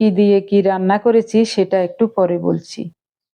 কি দিয়ে কি রান্না করেছি সেটা একটু পরে বলছি।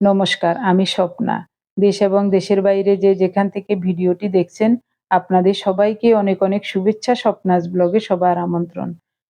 নমস্কার, আমি স্বপ্না। দেশ এবং দেশের বাইরে যে যেখান থেকে ভিডিওটি দেখছেন, আপনাদের সবাইকে অনেক অনেক শুভেচ্ছা স্বপ্নাস ব্লগে সবার আমন্ত্রণ।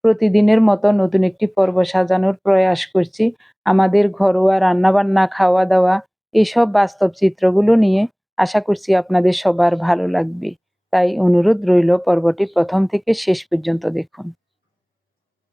প্রতিদিনের মতো নতুন একটি পর্ব সাজানোর প্রয়াস করছি। আমাদের ঘরোয়া রান্নাবান্না খাওয়া দাওয়া এইসব বাস্তব চিত্রগুলো নিয়ে আশা করছি আপনাদের সবার ভালো লাগবে। তাই অনুরোধ রইল পর্বটি প্রথম থেকে শেষ পর্যন্ত দেখুন।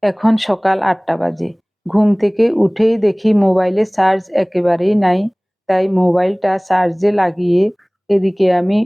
এখন সকাল আটটা বাজে। ঘুম থেকে উঠেই দেখি মোবাইলে চার্জ একেবারেই নাই, তাই মোবাইলটা চার্জে লাগিয়ে এদিকে আমি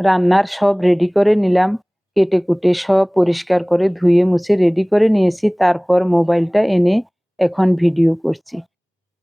রান্নার সব রেডি করে নিলাম। কেটে কুটে সব পরিষ্কার করে ধুয়ে মুছে রেডি করে নিয়েছি, তারপর মোবাইলটা এনে এখন ভিডিও করছি।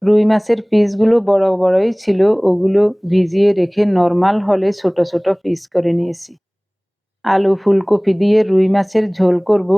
রুই মাছের পিসগুলো বড় বড়ই ছিল, ওগুলো ভিজিয়ে রেখে নর্মাল হলে ছোট ছোট পিস করে নিয়েছি। আলু ফুলকপি দিয়ে রুই মাছের ঝোল করব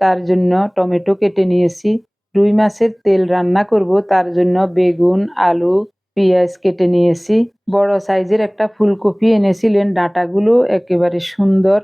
তার জন্য টমেটো কেটে নিয়েছি। রুই মাছের তেল রান্না করব, তার জন্য বেগুন, আলু, পেঁয়াজ কেটে নিয়েছি। বড় সাইজের একটা ফুলকপি এনেছিলেন, ডাঁটাগুলো একেবারে সুন্দর,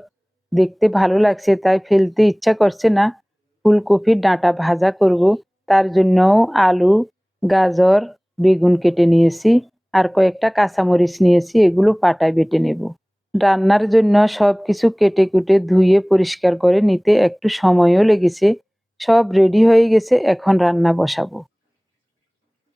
দেখতে ভালো লাগছে, তাই ফেলতে ইচ্ছা করছে না। ফুলকপির ডাঁটা ভাজা করব, তার জন্যও আলু, গাজর, বেগুন কেটে নিয়েছি, আর কয়েকটা কাঁচামরিচ নিয়েছি, এগুলো পাটায় বেটে নেব। রান্নার জন্য সব কিছু কেটে কুটে ধুয়ে পরিষ্কার করে নিতে একটু সময়ও লেগেছে। সব রেডি হয়ে গেছে, এখন রান্না বসাবো।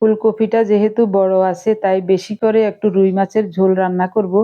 ফুলকপিটা যেহেতু বড় আছে, তাই বেশি করে একটু রুই মাছের ঝোল রান্না করব।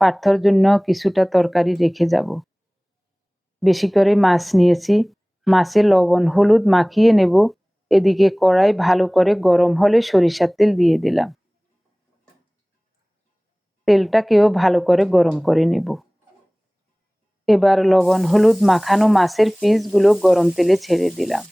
পার্থর জন্য কিছুটা তরকারি রেখে যাব। বেশি করে মাছ নিয়েছি। মাছে লবণ, হলুদ মাখিয়ে নেব। এদিকে কড়াই ভালো করে গরম হলে সরিষার তেল দিয়ে দিলাম। তেলটাকেও ভালো করে গরম করে নেব। এবার লবণ, হলুদ মাখানো মাছের পিসগুলো গরম তেলে ছেড়ে দিলাম।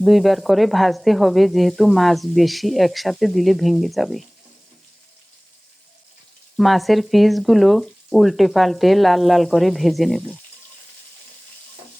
দুইবার করে ভাজতে হবে, যেহেতু মাছ বেশি একসাথে দিলে ভেঙে যাবে। মাছের পিসগুলো উল্টে পাল্টে লাল লাল করে ভেজে নেব।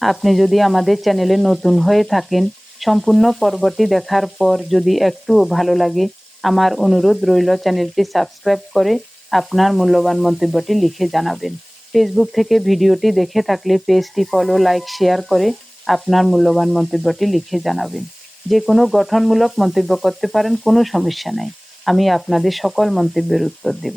আপনি যদি আমাদের চ্যানেলে নতুন হয়ে থাকেন, সম্পূর্ণ পর্বটি দেখার পর যদি একটুও ভালো লাগে আমার অনুরোধ রইল চ্যানেলটি সাবস্ক্রাইব করে আপনার মূল্যবান মন্তব্যটি লিখে জানাবেন। ফেসবুক থেকে ভিডিওটি দেখে থাকলে পেজটি ফলো লাইক শেয়ার করে আপনার মূল্যবান মন্তব্যটি লিখে জানাবেন। যে কোনো গঠনমূলক মন্তব্য করতে পারেন, কোনো সমস্যা নাই। আমি আপনাদের সকল মন্তব্যের উত্তর দেব।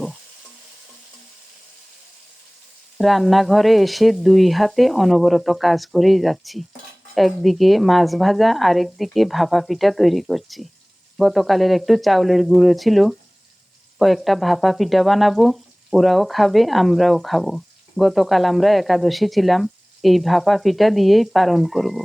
রান্নাঘরে এসে দুই হাতে অনবরত কাজ করেই যাচ্ছি। একদিকে মাছ ভাজা, আরেকদিকে ভাপা পিঠা তৈরি করছি। গতকালের একটু চাউলের গুঁড়ো ছিল। কয়েকটা ভাপা পিঠা বানাবো, ওরাও খাবে, আমরাও খাব। গতকাল আমরা একাদশী ছিলাম, এই ভাপা পিঠা দিয়েই পালন করব।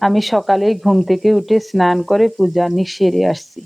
আমি সকালেই ঘুম থেকে উঠে স্নান করে পূজা সেরে আসছি।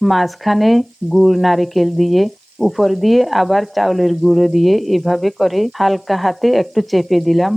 মাঝখানে গুড় নারিকেল দিয়ে, উপর দিয়ে আবার চাউলের গুঁড়ো দিয়ে এভাবে করে হালকা হাতে একটু চেপে দিলাম,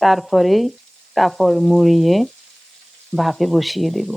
তারপরেই কাপড় মুড়িয়ে ভাপে বসিয়ে দেব।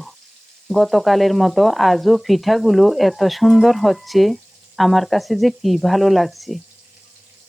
গতকালের মতো আজও পিঠাগুলো এত সুন্দর হচ্ছে, আমার কাছে যে কি ভালো লাগছে।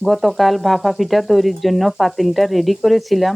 গতকাল ভাপা পিঠা তৈরির জন্য পাতিলটা রেডি করেছিলাম,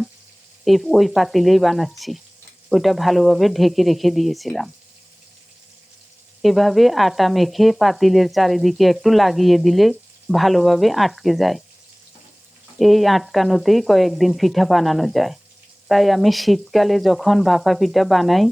এই ওই পাতিলেই বানাচ্ছি। ওইটা ভালোভাবে ঢেকে রেখে দিয়েছিলাম। এভাবে আটা মেখে পাতিলের চারিদিকে একটু লাগিয়ে দিলে ভালোভাবে আটকে যায়। এই আটকানোতেই কয়েকদিন পিঠা বানানো যায়। তাই আমি শীতকালে যখন ভাপা পিঠা বানাই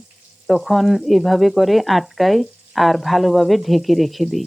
তখন এভাবে করে আটকাই আর ভালোভাবে ঢেকে রেখে দিই।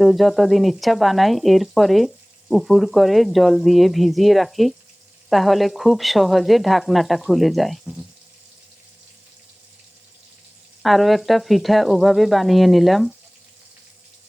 তো যতদিন ইচ্ছা বানাই, এরপরে উপুর করে জল দিয়ে ভিজিয়ে রাখি, তাহলে খুব সহজে ঢাকনাটা খুলে যায়। আরও একটা পিঠা ওভাবে বানিয়ে নিলাম।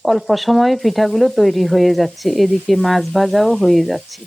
অল্প সময়ে পিঠাগুলো তৈরি হয়ে যাচ্ছে, এদিকে মাছ ভাজাও হয়ে যাচ্ছে।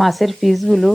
মাছের পিসগুলো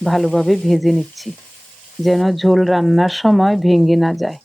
ভালোভাবে ভেজে নিচ্ছি, যেন ঝোল রান্নার সময় ভেঙে না যায়।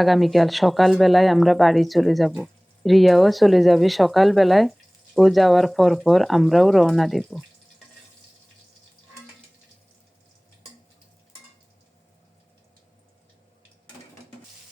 আগামীকাল সকালবেলায় আমরা বাড়ি চলে যাব। রিয়াও চলে যাবে সকালবেলায়। ও যাওয়ার পর পর আমরাও রওনা দেব।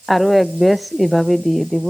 আরও এক ব্যাস এভাবে দিয়ে দেব।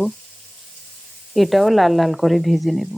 এটাও লাল লাল করে ভেজে নেব।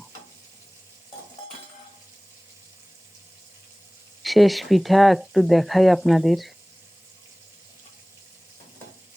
শেষ পিঠা একটু দেখাই আপনাদের।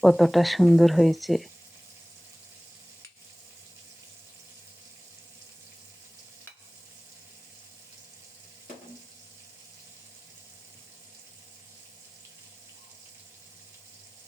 কতটা সুন্দর হয়েছে।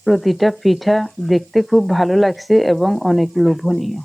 প্রতিটা পিঠা দেখতে খুব ভালো লাগছে এবং অনেক লোভনীয়।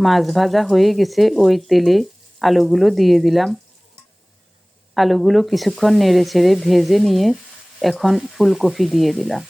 মাছ ভাজা হয়ে গেছে, ওই তেলে আলুগুলো দিয়ে দিলাম। আলুগুলো কিছুক্ষণ নেড়ে ছেড়ে ভেজে নিয়ে এখন ফুলকপি দিয়ে দিলাম।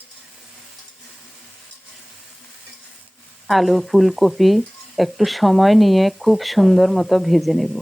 আলু, ফুলকপি একটু সময় নিয়ে খুব সুন্দর মতো ভেজে নেব।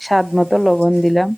স্বাদ মতো লবণ দিলাম।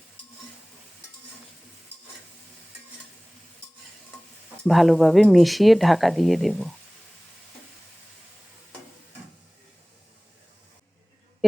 ভালোভাবে মিশিয়ে ঢাকা দিয়ে দেব।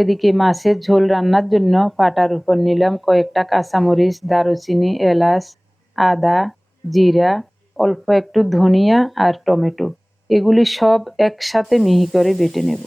এদিকে মাছের ঝোল রান্নার জন্য পাটার উপর নিলাম কয়েকটা কাঁচামরিচ, দারুচিনি, এলাচ, আদা, জিরা, অল্প একটু ধনিয়া আর টমেটো। এগুলি সব একসাথে মিহি করে বেটে নেব।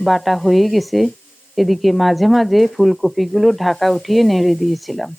বাটা হয়ে গেছে। এদিকে মাঝে মাঝে ফুলকপিগুলো ঢাকা উঠিয়ে নেড়ে দিয়েছিলাম।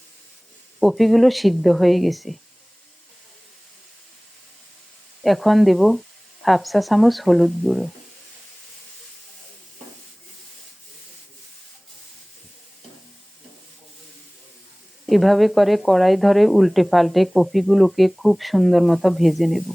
কপিগুলো সিদ্ধ হয়ে গেছে। এখন দেব হাফ চা চামচ হলুদ গুঁড়ো। এভাবে করে কড়াই ধরে উল্টে পাল্টে কপিগুলোকে খুব সুন্দর মতো ভেজে নেব।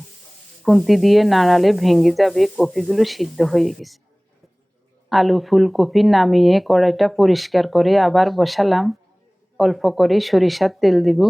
খুন্তি দিয়ে নাড়ালে ভেঙে যাবে কপিগুলো সিদ্ধ হয়ে গেছে। আলু ফুলকপি নামিয়ে কড়াইটা পরিষ্কার করে আবার বসালাম। অল্প করে সরিষার তেল দিব,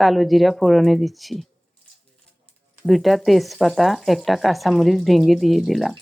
কালো জিরা ফোড়নে দিচ্ছি। দুইটা তেজপাতা, একটা কাঁচামরিচ ভেঙে দিয়ে দিলাম।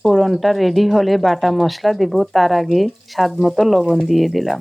ফোড়নটা রেডি হলে বাটা মশলা দেব, তার আগে স্বাদ মতো লবণ দিয়ে দিলাম।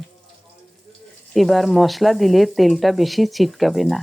এবার মশলা দিলে তেলটা বেশি ছিটকাবে না।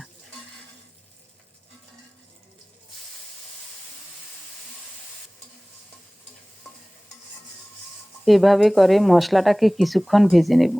এভাবে করে মশলাটাকে কিছুক্ষণ ভেজে নেব।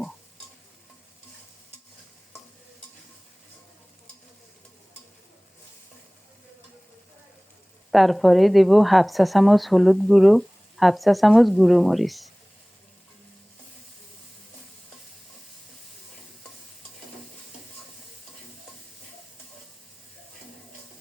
তারপরে দেব হাফ চা চামচ হলুদ গুঁড়ো, হাফ চা চামচ গুঁড়ো মরিচ।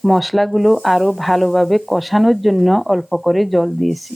মশলাগুলো আরও ভালোভাবে কষানোর জন্য অল্প করে জল দিয়েছি।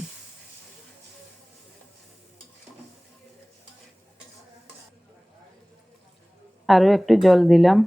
আরও একটু জল দিলাম।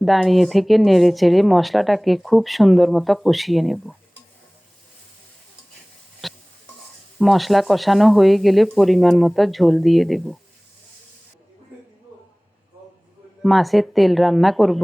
দাঁড়িয়ে থেকে নেড়ে চেড়ে মশলাটাকে খুব সুন্দর মতো কষিয়ে নেব। মশলা কষানো হয়ে গেলে পরিমাণ মতো ঝোল দিয়ে দেব। মাছের তেল রান্না করব।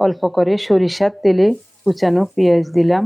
অল্প করে সরিষার তেলে কুচানো পেঁয়াজ দিলাম।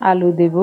আলু দেব।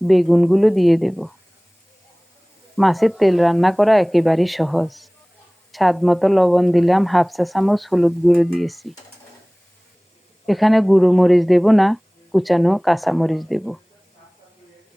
বেগুনগুলো দিয়ে দেব। মাছের তেল রান্না করা একেবারেই সহজ। স্বাদ মতো লবণ দিলাম, হাফ চা চামচ হলুদ গুঁড়ো দিয়েছি। এখানে গুঁড়ো মরিচ দেব না, কুচানো কাঁচামরিচ দেব।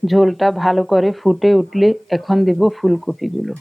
ঝোলটা ভালো করে ফুটে উঠলে এখন দেব ফুলকপিগুলো।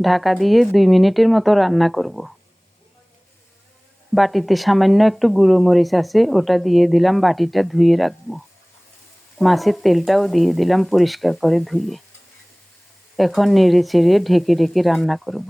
ঢাকা দিয়ে দুই মিনিটের মতো রান্না করব। বাটিতে সামান্য একটু গুঁড়ো মরিচ আছে, ওটা দিয়ে দিলাম, বাটিটা ধুয়ে রাখব। মাছের তেলটাও দিয়ে দিলাম পরিষ্কার করে ধুয়ে। এখন নেড়ে চেড়ে ঢেকে ঢেকে রান্না করব।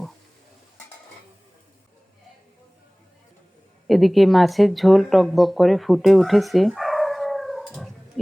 এদিকে মাছের ঝোল টকবক করে ফুটে উঠেছে।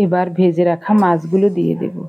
এবার ভেজে রাখা মাছগুলো দিয়ে দেবো।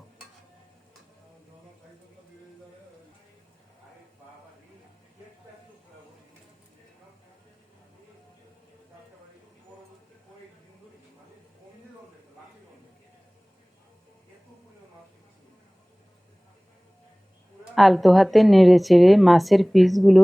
আলতো হাতে নেড়ে চেড়ে মাছের পিসগুলো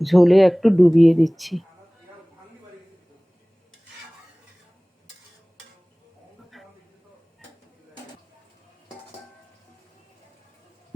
ঝোলে একটু ডুবিয়ে দিচ্ছি।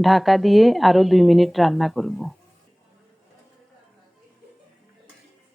ঢাকা দিয়ে আরও দুই মিনিট রান্না করব।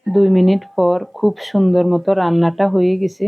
দুই মিনিট পর খুব সুন্দর মতো রান্নাটা হয়ে গেছে।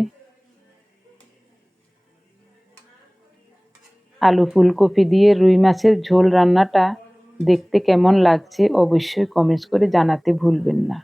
আলু ফুলকপি দিয়ে রুই মাছের ঝোল রান্নাটা দেখতে কেমন লাগছে অবশ্যই কমেন্টস করে জানাতে ভুলবেন না।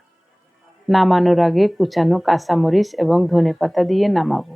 নামানোর আগে কুচানো কাঁচামরিচ এবং ধনেপাতা দিয়ে নামাবো।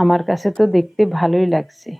আমার কাছে তো দেখতে ভালোই লাগছে।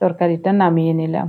তরকারিটা নামিয়ে নিলাম।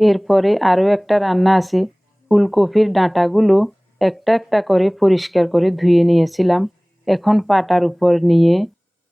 এরপরে আরও একটা রান্না আছে। ফুলকপির ডাঁটাগুলো একটা একটা করে পরিষ্কার করে ধুয়ে নিয়েছিলাম। এখন পাটার উপর নিয়ে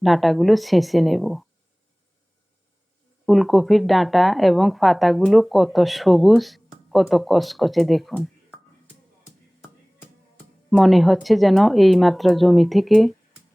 ডাঁটাগুলো ছেঁচে নেব। ফুলকপির ডাঁটা এবং পাতাগুলো কত সবুজ, কত কচকচে দেখুন। মনে হচ্ছে যেন এই মাত্র জমি থেকে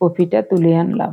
কপিটা তুলে আনলাম।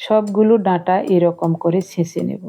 সবগুলো ডাঁটা এরকম করে ছেঁচে নেব।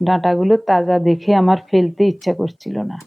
ডাঁটাগুলো তাজা দেখে আমার ফেলতে ইচ্ছা করছিল না।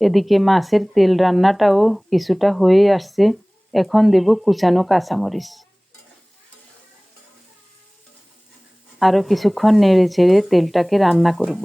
এদিকে মাছের তেল রান্নাটাও কিছুটা হয়ে আসছে। এখন দেব কুচানো কাঁচামরিচ। আরও কিছুক্ষণ নেড়ে ছেড়ে তেলটাকে রান্না করব।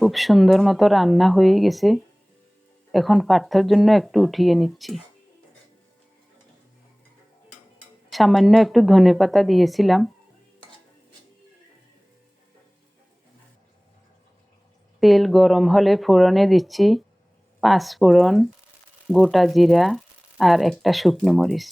খুব সুন্দর মতো রান্না হয়ে গেছে। এখন পার্থর জন্য একটু উঠিয়ে নিচ্ছি। সামান্য একটু ধনে পাতা দিয়েছিলাম। তেল গরম হলে ফোড়নে দিচ্ছি পাঁচ ফোড়ন, গোটা জিরা আর একটা শুকনো মরিচ।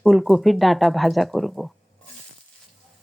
ফুলকপির ডাঁটা ভাজা করব।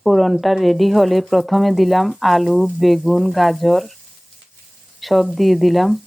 ফোড়নটা রেডি হলে প্রথমে দিলাম আলু, বেগুন, গাজর, সব দিয়ে দিলাম।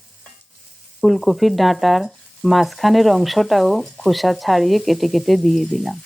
ফুলকপির ডাঁটার মাঝখানের অংশটাও খোসা ছাড়িয়ে কেটে কেটে দিয়ে দিলাম।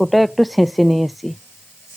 ওটা একটু ছেঁচে নিয়েছি।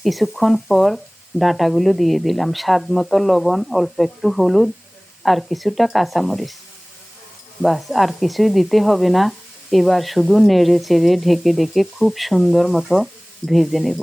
কিছুক্ষণ পর ডাঁটাগুলো দিয়ে দিলাম। স্বাদ মতো লবণ, অল্প একটু হলুদ আর কিছুটা কাঁচামরিচ। বাস, আর কিছুই দিতে হবে না। এবার শুধু নেড়ে চেড়ে ঢেকে ঢেকে খুব সুন্দর মতো ভেজে নেব।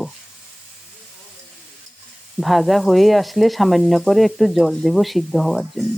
ভাজা হয়ে আসলে সামান্য করে একটু জল দেব সিদ্ধ হওয়ার জন্য।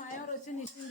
মায়ের রয়েছে, নিশ্চিন্ত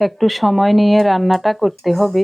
একটু সময় নিয়ে রান্নাটা করতে হবে,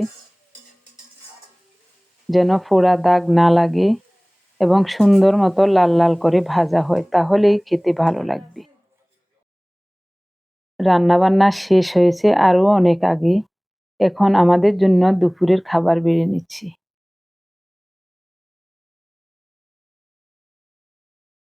যেন ফোড়া দাগ না লাগে এবং সুন্দর মতো লাল লাল করে ভাজা হয়, তাহলেই খেতে ভালো লাগবে। রান্নাবান্না শেষ হয়েছে আরও অনেক আগে, এখন আমাদের জন্য দুপুরের খাবার বেড়ে নিচ্ছি।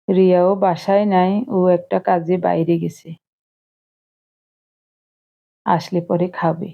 রিয়াও বাসায় নাই, ও একটা কাজে বাইরে গেছে। আসলে পরে খাবে।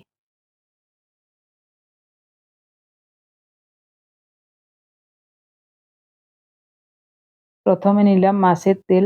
প্রথমে নিলাম মাছের তেল,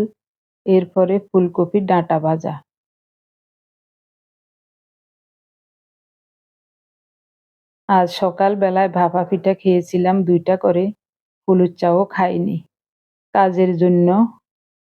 এরপরে ফুলকপির ডাঁটা ভাজা। আজ সকালবেলায় ভাপা পিঠা খেয়েছিলাম দুইটা করে, হলুদ চাও খাইনি। কাজের জন্য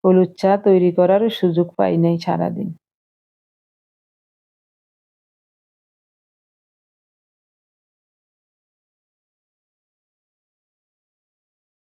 হলুদ চা তৈরি করার সুযোগ পাই নাই সারাদিন।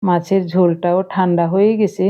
মাছের ঝোলটাও ঠান্ডা হয়ে গেছে।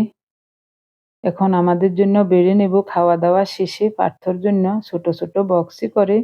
এখন আমাদের জন্য বেড়ে নেব খাওয়া দাওয়া শেষে পার্থর জন্য ছোট ছোট বক্সে করে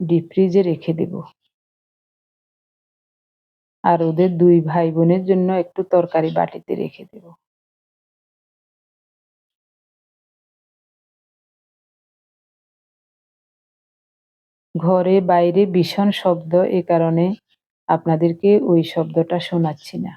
ডিপ ফ্রিজে রেখে দেব। আর ওদের দুই ভাই বোনের জন্য একটু তরকারি বাটিতে রেখে দেব। ঘরে বাইরে ভীষণ শব্দ, এ কারণে আপনাদেরকে ওই শব্দটা শোনাচ্ছি না।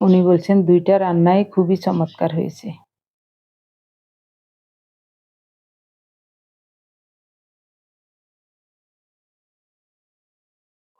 উনি বলছেন, দুইটা রান্নাই খুবই চমৎকার হয়েছে।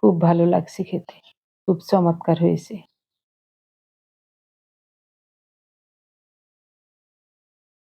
খুব ভালো লাগছে খেতে। খুব চমৎকার হয়েছে।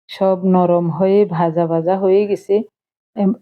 সব নরম হয়ে ভাজা ভাজা হয়ে গেছে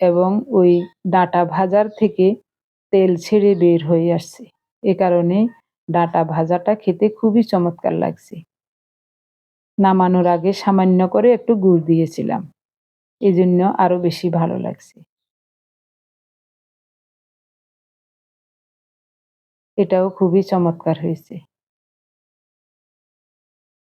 এবং ওই ডাঁটা ভাজার থেকে তেল ছেড়ে বের হয়ে আসছে। এ কারণে ডাঁটা ভাজাটা খেতে খুবই চমৎকার লাগছে। নামানোর আগে সামান্য করে একটু গুড় দিয়েছিলাম। এজন্য আরও বেশি ভালো লাগছে। এটাও খুবই চমৎকার হয়েছে।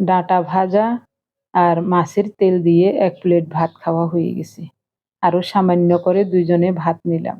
ডাঁটা ভাজা আর মাছের তেল দিয়ে এক প্লেট ভাত খাওয়া হয়ে গেছে। আরও সামান্য করে দুইজনে ভাত নিলাম।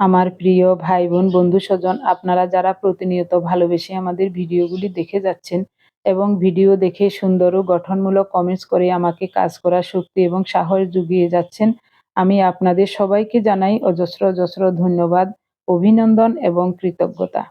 আমার প্রিয় ভাই বোন বন্ধু স্বজন আপনারা যারা প্রতিনিয়ত ভালোবেসে আমাদের ভিডিওগুলি দেখে যাচ্ছেন এবং ভিডিও দেখে সুন্দর ও গঠনমূলক কমেন্টস করে আমাকে কাজ করার শক্তি এবং সাহস জুগিয়ে যাচ্ছেন। আমি আপনাদের সবাইকে জানাই অজস্র অজস্র ধন্যবাদ, অভিনন্দন এবং কৃতজ্ঞতা।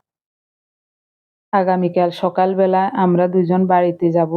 আগামীকাল সকালবেলা আমরা দুজন বাড়িতে যাব।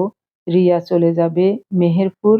রিয়া চলে যাবে মেহেরপুর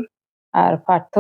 আর পার্থ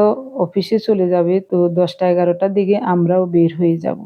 অফিসে চলে যাবে, তো দশটা এগারোটার দিকে আমরাও বের হয়ে যাব।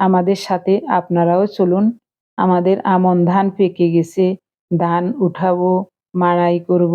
আমাদের সাথে আপনারাও চলুন। আমাদের আমন ধান পেকে গেছে। ধান উঠাবো, মাড়াই করব,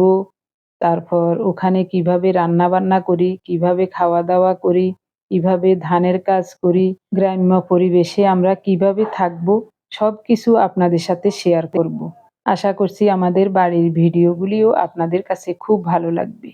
তারপর ওখানে কীভাবে রান্না বান্না করি, কীভাবে খাওয়া দাওয়া করি, কীভাবে ধানের কাজ করি, গ্রাম্য পরিবেশে আমরা কীভাবে থাকব সব কিছু আপনাদের সাথে শেয়ার করব। আশা করছি আমাদের বাড়ির ভিডিওগুলিও আপনাদের কাছে খুব ভালো লাগবে।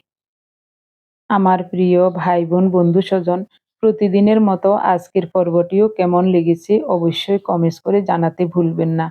আমার প্রিয় ভাই বোন বন্ধু স্বজন, প্রতিদিনের মতো আজকের পর্বটিও কেমন লেগেছে অবশ্যই কমেন্টস করে জানাতে ভুলবেন না।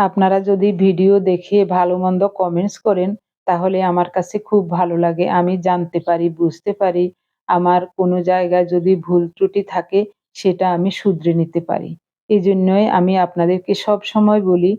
আপনারা যদি ভিডিও দেখে ভালো মন্দ কমেন্টস করেন, তাহলে আমার কাছে খুব ভালো লাগে। আমি জানতে পারি, বুঝতে পারি। আমার কোনো জায়গায় যদি ভুল ত্রুটি থাকে, সেটা আমি শুধরে নিতে পারি। এই জন্যই আমি আপনাদেরকে সব সময় বলি,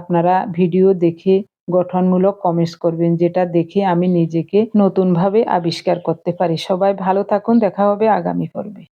আপনারা ভিডিও দেখে গঠনমূলক কমেন্টস করবেন, যেটা দেখে আমি নিজেকে নতুনভাবে আবিষ্কার করতে পারি। সবাই ভালো থাকুন, দেখা হবে আগামী পর্বে।